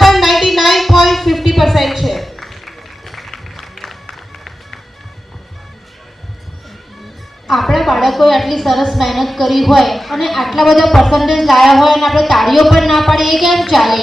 પર 99.50% છે. આપણા બાળકોએ આટલી સરસ મહેનત કરી હોય અને આટલા બધા પર્સન્ટેજ લાયા હોય અને આપણે તાળીઓ પણ ના પાડીએ એ કેમ ચાલે?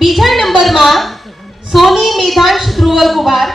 બીજા નંબરમાં સોની મેધાંશ ધ્રુવલ કુમાર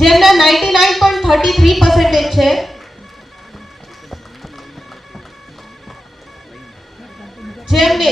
જેમના 99.33% છે. જેમને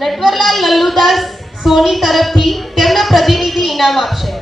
નટવરલાલ લલ્લુદાસ સોની તરફથી તેમના પ્રતિનિધિ ઇનામ આપશે.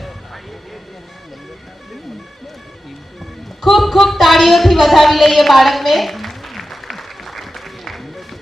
ખૂબ ખૂબ તાળીઓથી વધાવી લઈએ બાળકને.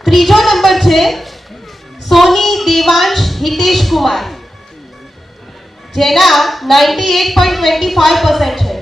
ત્રીજો નંબર છે સોની દેવાંશ હિતેશ કુમાર. જેના 98.25% છે.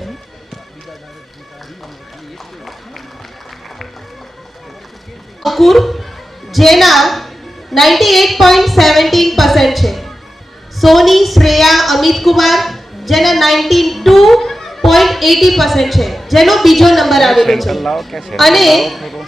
અકુર, જેના 98.17% છે. સોની શ્રેયા અમિત કુમાર જેના 92.80% છે જેનો બીજો નંબર આવેલો છે. અને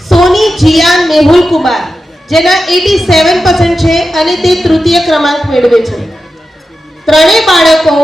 સોની જીયાન મેહુલ કુમાર જેના 87% છે અને તે તૃતીય ક્રમાંક મેળવે છે. ત્રણેય બાળકો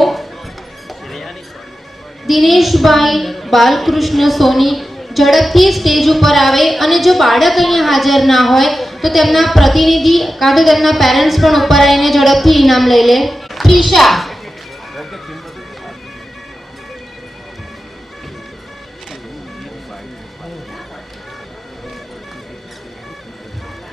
દિનેશભાઈ બાલકૃષ્ણ સોની ઝડપથી સ્ટેજ ઉપર આવે અને જો બાળક અહીંયા હાજર ના હોય, તો તેમના પ્રતિનિધિ કાં તો તેમના પેરેન્ટ્સ પણ ઉપર આવીને ઝડપથી ઇનામ લઈ લે. ત્રિષા.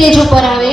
સ્ટેજ ઉપર આવે.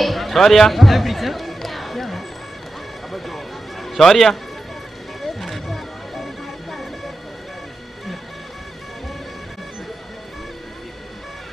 સોરિયા.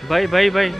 ભાઈ ભાઈ ભાઈ.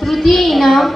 તૃતીય ઇનામ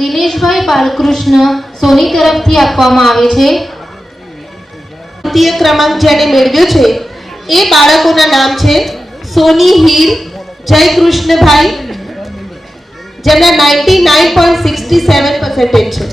દિનેશભાઈ બાલકૃષ્ણ સોની તરફથી આપવામાં આવે છે. તૃતીય ક્રમાંક જેને મેળવ્યો છે એ બાળકોના નામ છે સોની હીર જયકૃષ્ણભાઈ જેના 99.67% છે.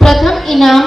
પ્રથમ ઇનામ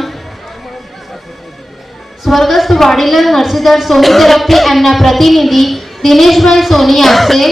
સ્વર્ગસ્થ વાડીલાલ નરસિંહદાસ સોની તરફથી એમના પ્રતિનિધિ દિનેશભાઈ સોની આપશે.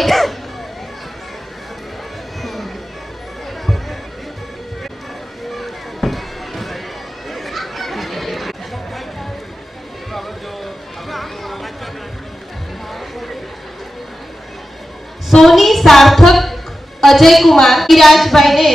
સાર્થક અજય કુમાર વિરાજભાઈને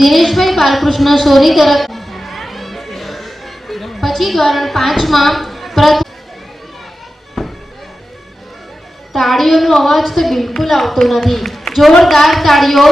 દિનેશભાઈ બાલકૃષ્ણ સોની તરફ. પછી ધોરણ પાંચમાં તાળીઓનો અવાજ તો બિલકુલ આવતો નથી. જોરદાર તાળીઓ.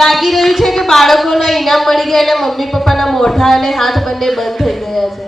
લાગી રહ્યું છે કે બાળકોના ઇનામ મળી ગયા અને મમ્મી પપ્પાના મોઢા અને હાથ બંને બંધ થઈ ગયા છે.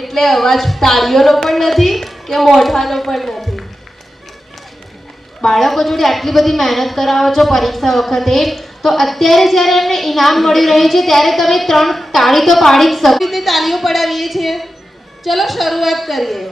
એટલે અવાજ તાળીઓનો પણ નથી કે મોઢાનો પણ નથી. બાળકો જોડે આટલી બધી મહેનત કરાવો છો પરીક્ષા વખતે તો અત્યારે જ્યારે એમને ઇનામ મળી રહ્યું છે ત્યારે તમે ત્રણ તાળી તો પાડી જ શકો. રીતે તાળીઓ પડાવીએ છીએ? ચલો શરૂઆત કરીએ.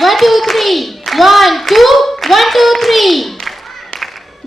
One two three one two one two three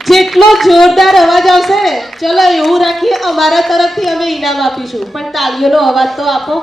જેટલો જોરદાર અવાજ આવશે ચલો એવું રાખીએ અમારા તરફથી અમે ઇનામ આપીશું. પણ તાળીઓનો અવાજ તો આપો.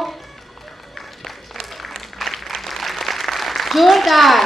જોરદાર.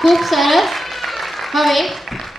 ખૂબ સરસ. હવે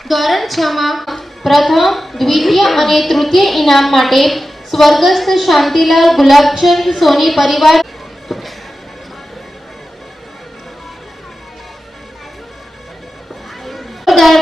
ધોરણ છ માં પ્રથમ, દ્વિતીય અને તૃતીય ઇનામ માટે સ્વર્ગસ્થ શાંતિલાલ ગુલાબચંદ સોની પરિવાર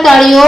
તાળીઓ.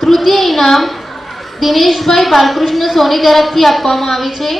તૃતીય ઇનામ દિનેશભાઈ બાલકૃષ્ણ સોની તરફથી આપવામાં આવી છે.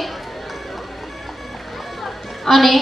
અને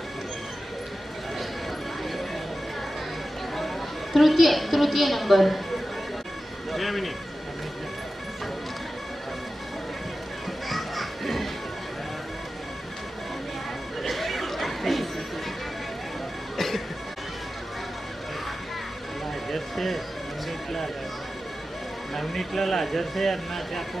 નવનીતલાલ હાજર છે એમના છે આપો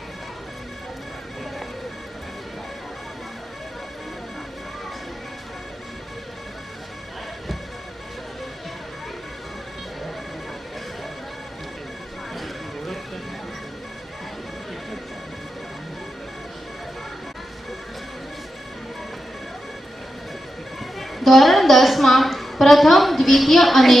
ધોરણ દસમાં પ્રથમ દ્વિતીય અને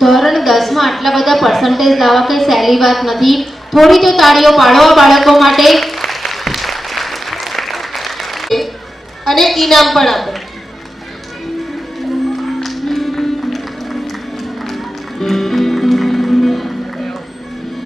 ધોરણ દસમાં આટલા બધા પર્સન્ટેજ લાવવા કઈ સહેલી વાત નથી. થોડી જો તાળીઓ પાડવા બાળકો માટે. અને ઇનામ પણ આપો.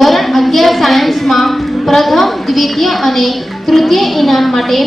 ધોરણ અગિયાર સાયન્સમાં પ્રથમ, દ્વિતીય અને તૃતીય ઇનામ માટે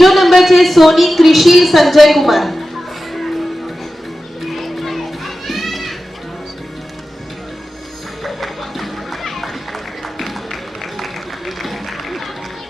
બીજો નંબર છે સોની ક્રિશિલ સંજય કુમાર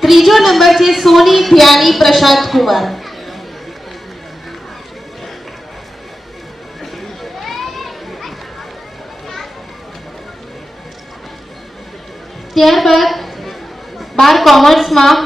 ત્રીજો નંબર છે સોની ધ્યાની પ્રશાંત કુમાર. ત્યારબાદ બાર કોમર્સમાં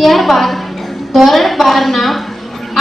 ત્યારબાદ ધોરણ બારના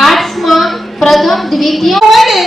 આર્ટ્સમાં પ્રથમ દ્વિતીય હોય ને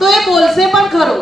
તો એ બોલશે પણ ખરો.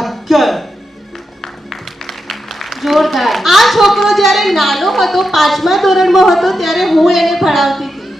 અક્ષર જોરદાર. આ છોકરો જ્યારે નાનો હતો પાંચમા ધોરણમાં હતો ત્યારે હું એને ભણાવતી હતી.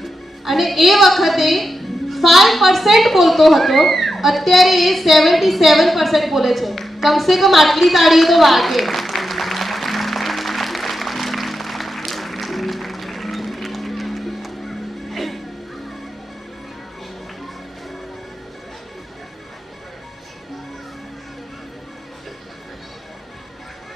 અને એ વખતે ફાઈવ પર્સન્ટ બોલતો હતો. અત્યારે એ સેવન્ટી સેવન પર્સન્ટ બોલે છે. કમસે કમ આટલી તાળીઓ તો વાગે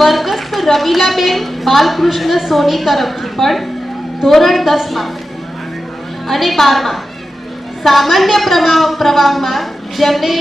સ્વર્ગસ્થ રમીલાબેન બાલકૃષ્ણ સોની તરફથી પણ ધોરણ દસમાં અને બારમાં સામાન્ય પ્રવાહ પ્રવાહમાં જેમને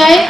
જાય.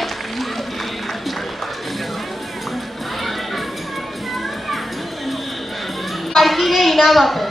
બાળકીને ઇનામ આપે.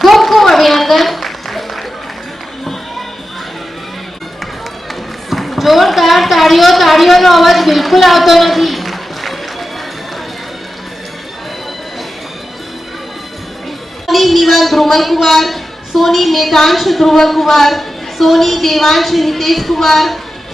ખૂબ ખૂબ અભિનંદન. જોરદાર તાળીઓ, તાળીઓનો અવાજ બિલકુલ આવતો નથી. સોની, નિવાલ ધ્રુમલ કુમાર, સોની મેધાંશ ધ્રુવલ સોની દેવાંશ હિતેશ કુમાર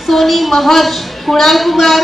સોની મહર્ષ કુણાલ કુમાર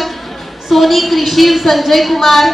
સોની ક્રિશિવ સંજય કુમાર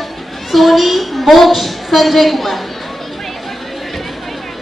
સોની મોક્ષ સંજય કુમાર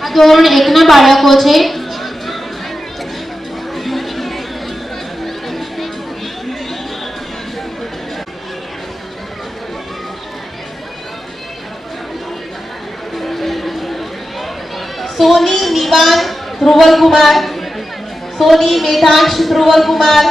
આ ધોરણ એકના બાળકો છે. સોની નિવાન ધ્રુવલ કુમાર સોની મેધાંશ ધ્રુવલ કુમાર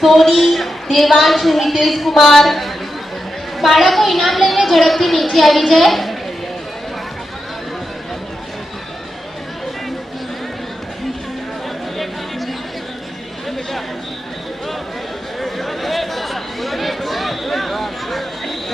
સોની દેવાંશ હિતેશ કુમાર બાળકો, ઇનામ લઈને ઝડપથી નીચે આવી જાય.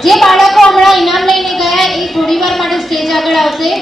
જે બાળકો હમણાં ઇનામ લઈને ગયા, એ થોડી વાર માટે સ્ટેજ આગળ આવશે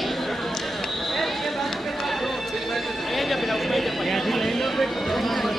ત્યાંથી લઈ લો ભાઈ પ્રમાણપત્ર.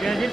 ત્યાંથી પ્રમાણપત્ર લઈ લો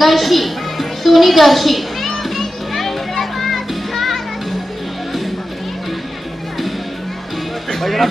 દર્શી સોની દર્શી.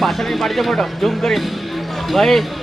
પાછળ પાડી દે ફોટો ઝૂમ કરી ભાઈ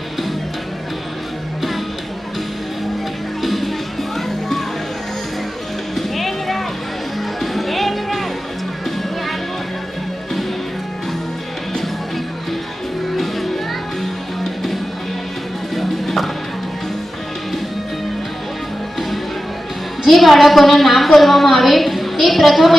બાળકોના નામ બોલવામાં આવે. તે પ્રથમ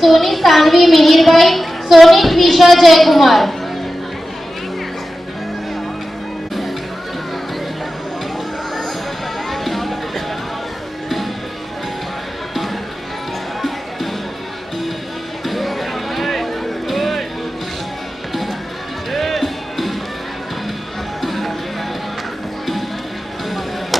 સોની સાનવી મિહિરભાઈ સોની ક્રિશા જયકુમાર.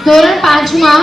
ધોરણ પાંચમાં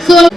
સોની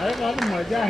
અરે બાબુ મજા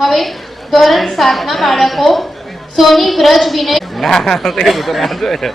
હવે ધોરણ સાતના બાળકો વ્રજ વિનય ના તે તો ના જોઈએ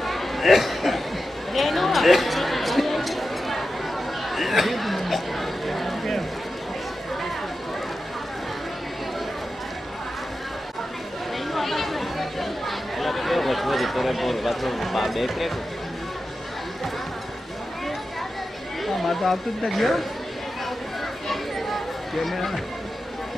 આવતું જ નથી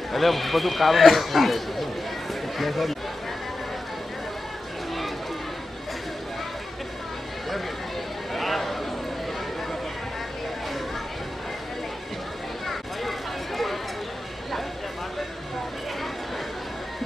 એટલે બધું કામ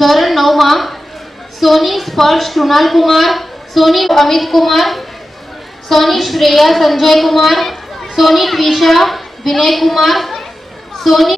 ધોરણ નવમાં સોની સ્પર્શ કૃણાલ કુમાર સોની અમિત કુમાર સોની શ્રેયા સંજય કુમાર સોની ત્વિષા વિનય કુમાર સોની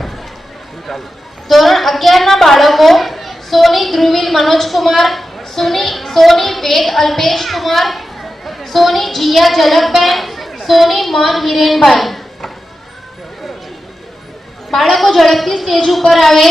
ધોરણ અગિયારના બાળકો સોની ધ્રુવિલ મનોજ કુમાર સોની સોની વેદ અલ્પેશ કુમાર સોની જીયા ઝલકબેન સોની મન હિરેનભાઈ બાળકો ઝડપથી સ્ટેજ ઉપર આવે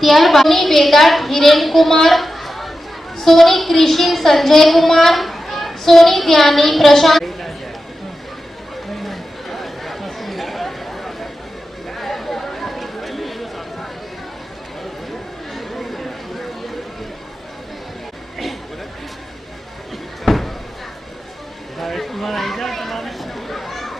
ત્યારબાદ બેદાટ હિરેન કુમાર સોની ક્રિશિલ સંજય કુમાર સોની ધ્યાની પ્રશાંત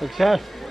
Success.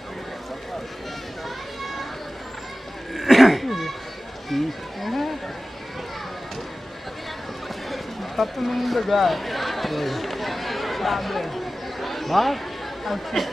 અક્ષર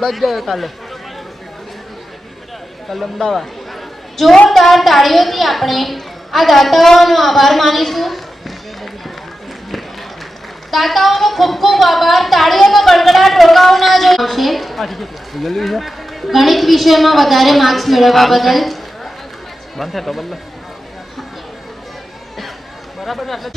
બસ અમદાવાદ જાય કાલે કાલે અમદાવાદ જોરદાર તાળીઓથી આપણે આ દાતાઓનો આભાર માનીશું. દાતાઓનો ખૂબ ખૂબ આભાર. તાળીઓનો ગડગડાટ જો આવશે છે ગણિત વિષયમાં વધારે માર્ક્સ મેળવવા બદલ.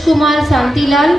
કુમાર શાંતિલાલ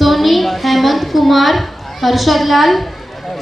સોની હેમંત કુમાર હર્ષદલાલ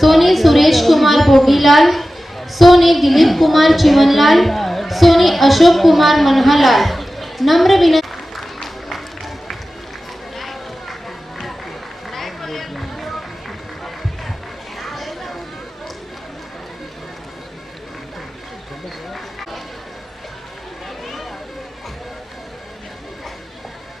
સોની સુરેશ કુમાર ભોગીલાલ સોની દિલીપ કુમાર ચીમનલાલ સોની અશોક કુમાર મનહાલાલ. નમ્ર વિનંતી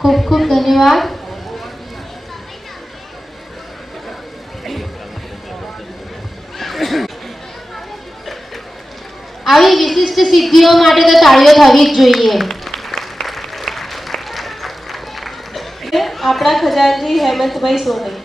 ખૂબ ખૂબ ધન્યવાદ. આવી વિશિષ્ટ સિદ્ધિઓ માટે તો તાળીઓ થવી જ જોઈએ. હેમંતભાઈ સોની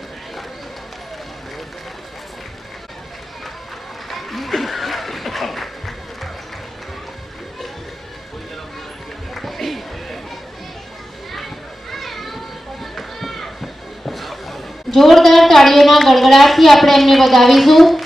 જોરદાર તાળીઓના ગડગડાટથી આપણે એમને વધાવીશું.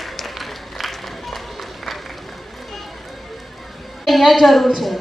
અહીંયા જરૂર છે.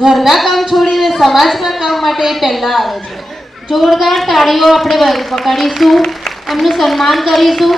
ઘરના કામ છોડીને સમાજના કામ માટે પહેલા આવે છે. જોરદાર તાળીઓ આપણે વગાડીશું. એમનું સન્માન કરીશું.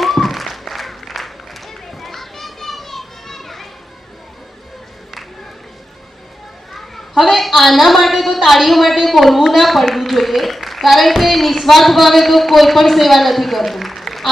હવે આના માટે તો તાળીઓ માટે બોલવું ના પડવું જોઈએ. કારણ કે નિસ્વાર્થ ભાવે તો કોઈ પણ સેવા નથી કરતું.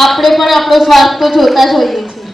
આપણે પણ આપણો સ્વાર્થ તો જોતા જ હોઈએ છીએ.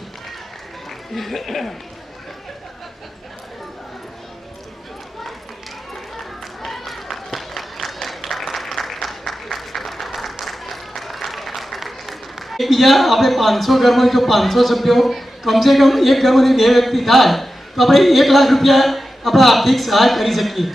બીજા આપણે પાંચસો ઘરમાં જો પાંચસો સભ્યો કમસે કમ એક ઘરમાંથી બે વ્યક્તિ થાય, તો આપણે એક લાખ રૂપિયા આપણે આર્થિક સહાય કરી શકીએ.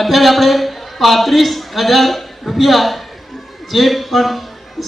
અત્યારે આપણે પાંત્રીસ હજાર રૂપિયા જે પણ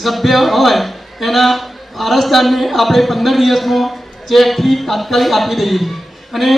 સભ્ય હોય, એના વારસદારને આપણે પંદર દિવસમાં ચેકથી તાત્કાલિક આપી દઈએ. છીએ અને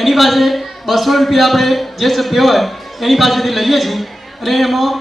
એની પાસે બસો રૂપિયા આપણે જે સભ્ય હોય, એની પાસેથી લઈએ છીએ. અને એમાં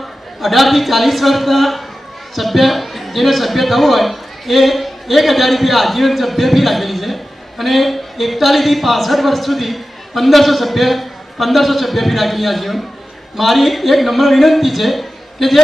અઢારથી ચાલીસ વર્ષના સભ્ય, જેને સભ્ય થવું હોય એ એક હજાર રૂપિયા આજીવન સભ્ય ફી રાખેલી છે અને એકતાલીસથી પાસઠ વર્ષ સુધી પંદરસો સભ્ય પંદરસો સભ્ય ફી રાખેલી આજીવન મારી એક નમ્ર વિનંતી છે કે જે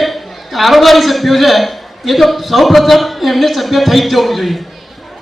કારોબારી સભ્યો છે, એ તો સૌ એમને સભ્ય થઈ જ જવું જોઈએ.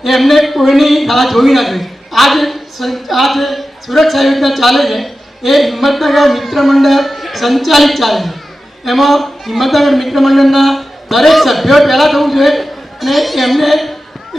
એમને કોઈની રાહ જોવી ના જોઈએ. આ જે સં- આ જે સુરક્ષા યોજના ચાલે છે. એ હિંમતનગર મિત્ર મંડળ સંચાલિત ચાલે છે. એમાં હિંમતનગર મિત્ર મંડળના દરેક સભ્યો પહેલાં થવું જોઈએ અને એમને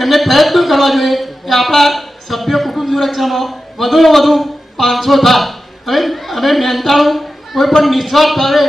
એમને પ્રયત્ન કરવા જોઈએ કે આપણા સભ્ય કુટુંબ સુરક્ષામાં વધુમાં વધુ પાંચસો થાય હવે અમે મહેનતાણું કોઈ પણ નિસ્વાર્થ ભાવે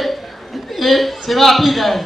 એ સેવા આપી જાય.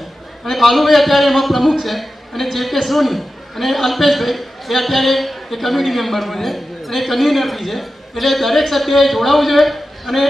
અને બાલુભાઈ અત્યારે એમાં પ્રમુખ છે. અને જે કે સોની અને અલ્પેશભાઈ, એ અત્યારે એ કમિટી મેમ્બર છે. અને કન્વીનર બી છે. એટલે દરેક સભ્યએ જોડાવવું જોઈએ અને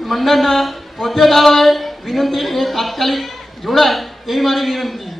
મંડળના હોદ્દેદારોએ વિનંતી એ તાત્કાલિક જોડાય એવી મારી વિનંતી છે.